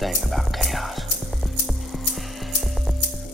thing about chaos?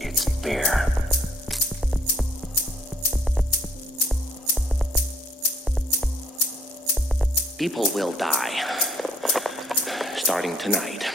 It's fear. People will die. Starting tonight.